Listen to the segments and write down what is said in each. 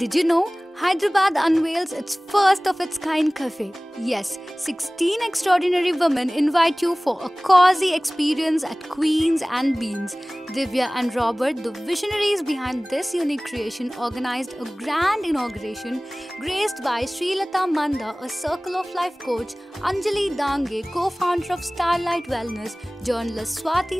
Did you know Hyderabad unveils its first of its kind cafe? Yes, 16 extraordinary women invite you for a cozy experience at Queens and Beans. Divya and Robert, the visionaries behind this unique creation, organized a grand inauguration graced by Sri Sreelatha Manda, a Circle of Life coach, Anjali Dange, co-founder of Starlight Wellness, journalist Swathi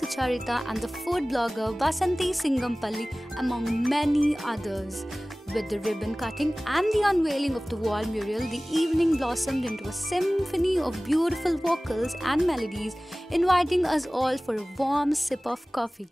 Sucharita and the food blogger Vasanthi Singampalli, among many others. With the ribbon cutting and the unveiling of the wall mural, the evening blossomed into a symphony of beautiful vocals and melodies, inviting us all for a warm sip of coffee.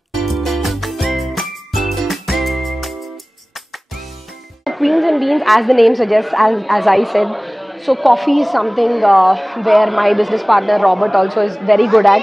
Queens and Beans, as the name suggests, as, as I said, so coffee is something uh, where my business partner Robert also is very good at,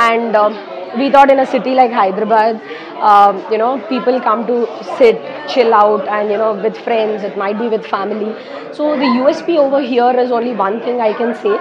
and uh, we thought in a city like Hyderabad, um, you know, people come to sit, chill out, and you know, with friends. It might be with family. So the USP over here is only one thing I can say.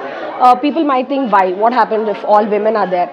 Uh, people might think, why? What happened if all women are there?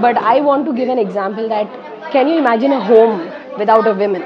But I want to give an example that can you imagine a home without a woman,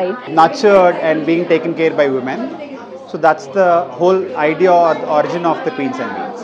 right? nurtured and being taken care by women. So that's the whole idea or the origin of the Queens and Beans.